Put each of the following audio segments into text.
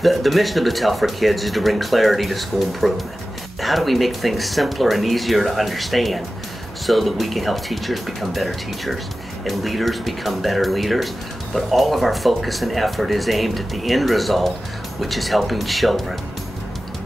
The, the mission of Battelle for Kids is to bring clarity to school improvement. How do we make things simpler and easier to understand so that we can help teachers become better teachers and leaders become better leaders? But all of our focus and effort is aimed at the end result, which is helping children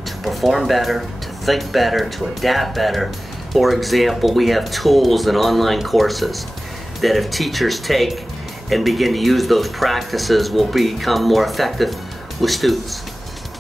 to perform better, to think better, to adapt better. For example, we have tools and online courses that if teachers take and begin to use those practices will become more effective with students.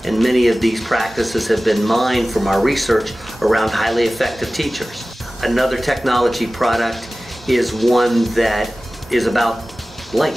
And many of these practices have been mined from our research around highly effective teachers. Another technology product is one that is about Link.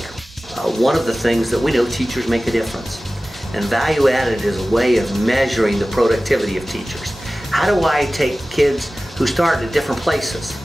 Uh, one of the things that we know teachers make a difference. And value added is a way of measuring the productivity of teachers. How do I take kids who start at different places?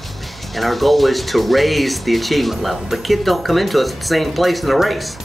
And our goal is to raise the achievement level. But kids don't come into us at the same place in the race.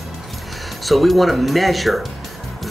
So we want to measure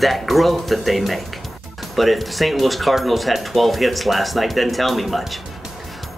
that growth that they make. But if the St. Louis Cardinals had 12 hits last night, doesn't tell me much.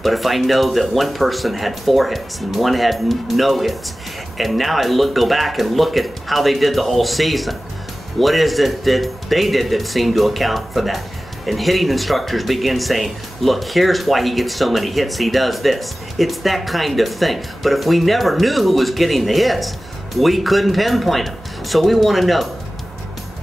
But if I know that one person had four hits and one had no hits, and now I look, go back and look at how they did the whole season, what is it that they did that seemed to account for that? And hitting instructors begin saying, look, here's why he gets so many hits. He does this. It's that kind of thing. But if we never knew who was getting the hits, we couldn't pinpoint them. So we want to know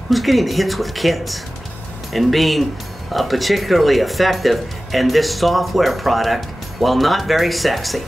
who's getting the hits with kids and being uh, particularly effective. And this software product, while not very sexy,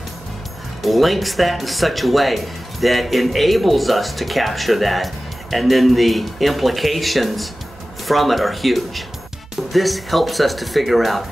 links that in such a way that enables us to capture that. And then the implications from it are huge. This helps us to figure out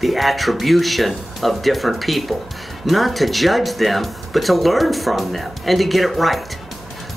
the attribution of different people. Not to judge them, but to learn from them and to get it right.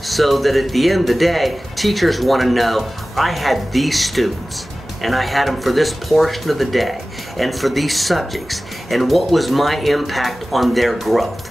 So that at the end of the day, teachers want to know, I had these students and I had them for this portion of the day and for these subjects and what was my impact on their growth.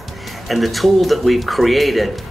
And the tool that we've created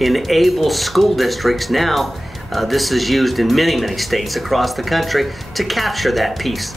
enables school districts now uh, this is used in many, many states across the country to capture that piece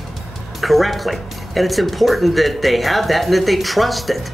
correctly. And it's important that they have that and that they trust it.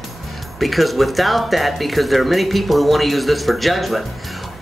Because without that, because there are many people who want to use this for judgment,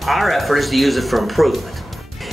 our effort is to use it for improvement.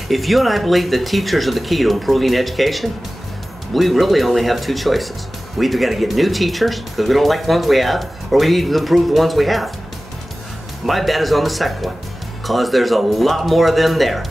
If you and I believe that teachers are the key to improving education, we really only have two choices. We either got to get new teachers, because we don't like the ones we have, or we need to improve the ones we have. My bet is on the second one, because there's a lot more of them there